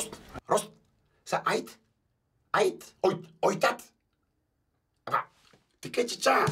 Rost, rost. Sa ait, ait, ooit, ooit dat. Maar, tiketje tja.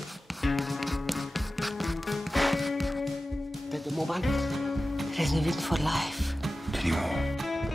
Met de moment. Resolute for life. Trio.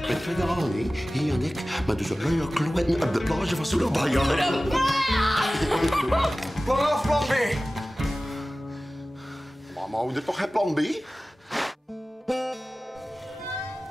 Met federaal, hè? Hier en ik, met dus een luie kloetten op de plage van Surabaya. Plan af, plan B. Mama, hou er toch geen plan B?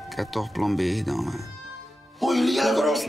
Ik heb toch plan B gedaan, hè. Hoi, Lia Rost.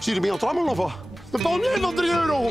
Zie je aan het rammelen of wat? Dat valt meer dan 3 euro.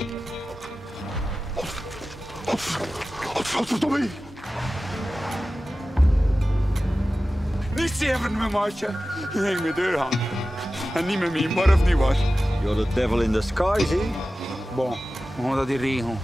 Godverdomme. Niet zeven, mijn maatje. Je ging met deur aan. En niet met mij, maar of niet was. You're the devil in the sky, zie. Bon, we gaan dat hier regelen.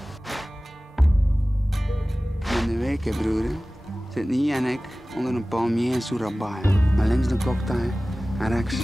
In de week, hè, broer, hè, zit niet en ik onder een palmier in Surabaya. Maar links de cocktail en rechts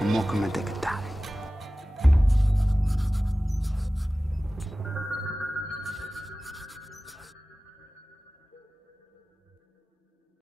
een mokken met dikke taart.